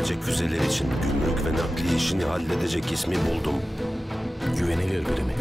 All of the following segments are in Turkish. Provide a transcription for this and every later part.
gelecek füzeler için gümrük ve nakliye işini halledecek ismi buldum. Güvenilir biri mi?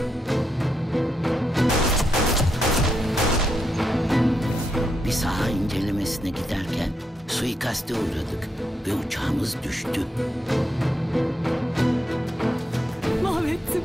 Bir saha incelemesine giderken suikaste uğradık ve uçağımız düştü. Mahvettim.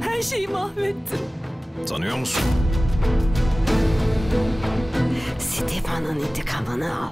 Her şeyi mahvettim. Tanıyor musun? Stefan'ın intikamını al.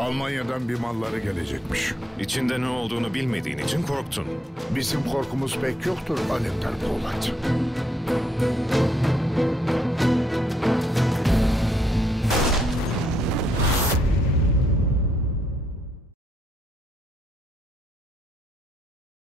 Almanya'dan bir malları gelecekmiş. İçinde ne olduğunu bilmediğin için korktun. Bizim korkumuz pek yoktur Alemdar Polat.